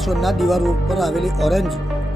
અંકલેશ્વરના દીવા રોડ પર આવેલી ઓરેન્જ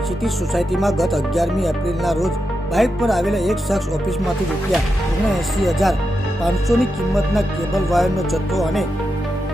સિટી સોસાયટીમાં ગત અગિયારમી એપ્રિલના રોજ બાઇક પર આવેલા એક શખ્સ ઓફિસમાંથી રૂપિયા ઓગણએંસી હજાર પાંચસોની કિંમતના કેબલ વાયરનો જથ્થો અને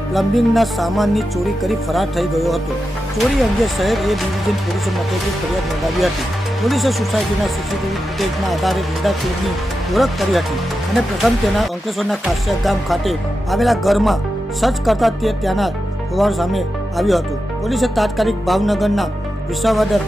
પ્લમ્બિંગના સામાનની ચોરી કરી ફરાર થઈ ગયો હતો. ચોરી અંગે શહેર એ ડિવિઝન પોલીસ મથકે ફરિયાદ નોંધાવી હતી. પોલીસે સોસાયટીના સીસીટીવી ફૂટેજના આધારે ગુંડા ચોરની ઓળખ કરી હતી અને પ્રથમ તેના અંકલેશ્વરના કાશ્યા ગામ ખાતે આવેલા ઘરમાં સર્ચ કરતા તે ત્યાંના હોવા સામે આવ્યું હતું. પોલીસે તાત્કાલિક ભાવનગરના વિસાવદર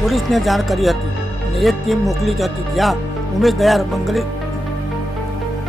પોલીસને જાણ કરી હતી અને એક ટીમ મોકલી હતી. જ્યાં ઉમેશ દયાર મંગલી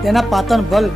તેના પાતન ભલ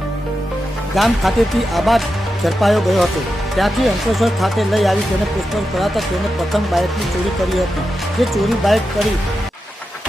ગામ ખાતેથી આબાદ ઝડપાયો ગયો હતો. ત્યાંથી અંકલેશ્વર ખાતે લઈ આવી તેને પૂછપરછ કરાતા તેને પ્રથમ બાઇકની ચોરી કરી હતી. જે ચોરી બાઇક કરી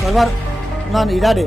કરવાના ઈરાદે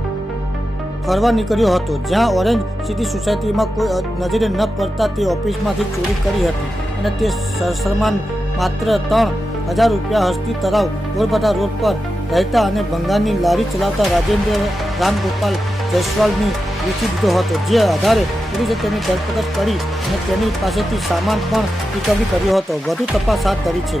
ફરવા નીકળ્યો હતો. જ્યાં ઓરેન્જ સિટી સોસાયટીમાં કોઈ નજરે ન પડતા તે ઓફિસમાંથી ચોરી કરી હતી. અને તે સરસમાન માત્ર ત્રણ હજાર રૂપિયા હસ્તી તળાવ ગોરપટા રોડ પર રહેતા અને બંગાળની લારી ચલાવતા રાજેન્દ્ર રામગોપાલ જયસ્વાલની વેચી દીધો હતો, જે આધારે પોલીસે તેની ધરપકડ કરી અને તેની પાસેથી સામાન પણ રિકવરી કર્યો હતો. વધુ તપાસ હાથ ધરી છે.